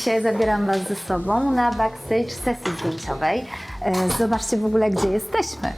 Dzisiaj zabieram Was ze sobą na backstage sesji zdjęciowej. E, Zobaczcie w ogóle, gdzie jesteśmy.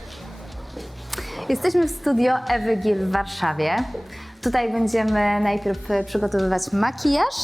Jesteśmy w studio Ewy Gil w Warszawie. Tutaj będziemy najpierw przygotowywać makijaż,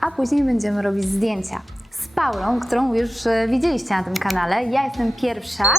a później będziemy robić zdjęcia z Paulą, którą już e, widzieliście na tym kanale. Ja jestem pierwsza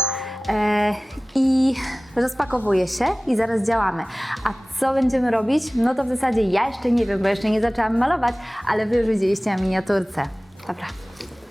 e, i rozpakowuję się i zaraz działamy. A co będziemy robić? No to w zasadzie ja jeszcze nie wiem, bo jeszcze nie zaczęłam malować, ale Wy już widzieliście na miniaturce. Dobra,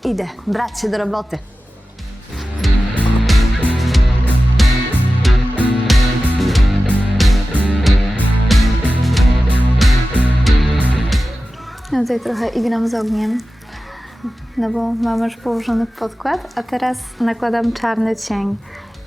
idę brać się do roboty. Ja tutaj trochę igram z ogniem, no bo mam już położony podkład, a teraz nakładam czarny cień.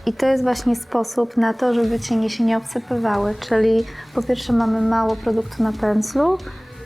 I to jest właśnie sposób na to, żeby cienie się nie obsypywały, czyli po pierwsze mamy mało produktu na pędzlu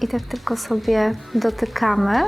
i tak tylko sobie dotykamy,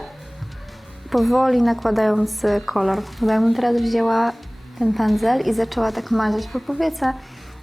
powoli nakładając kolor. Bo jakbym teraz wzięła ten pędzel i zaczęła tak maziać po powiece,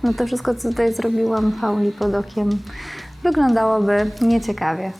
no to wszystko, co tutaj zrobiłam Pauli pod okiem, wyglądałoby nieciekawie.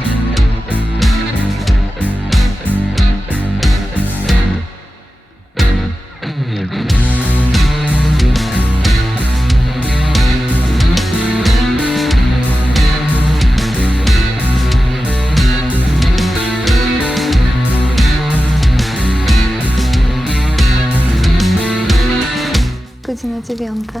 Dziewiąta.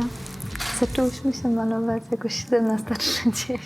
Zaczęłyśmy się malować jakoś 17.30.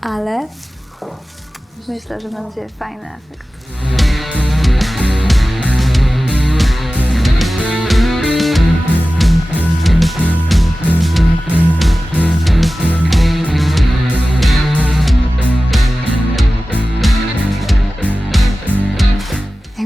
Ale myślę, że będzie fajny efekt.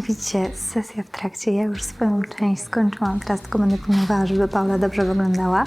Widzicie, sesja w trakcie. Ja już swoją część skończyłam, teraz tylko będę pilnowała, żeby Paula dobrze wyglądała.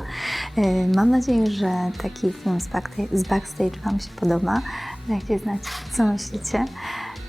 Yy, Mam nadzieję, że taki film z backsta- z backstage Wam się podoba. Dajcie znać, co myślicie.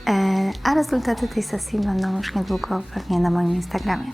Yy, A rezultaty tej sesji będą już niedługo pewnie na moim Instagramie.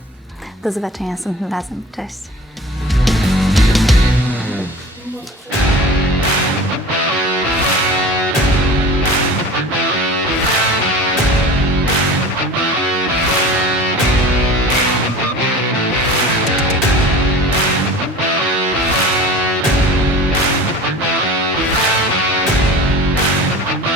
Do zobaczenia następnym razem. Cześć!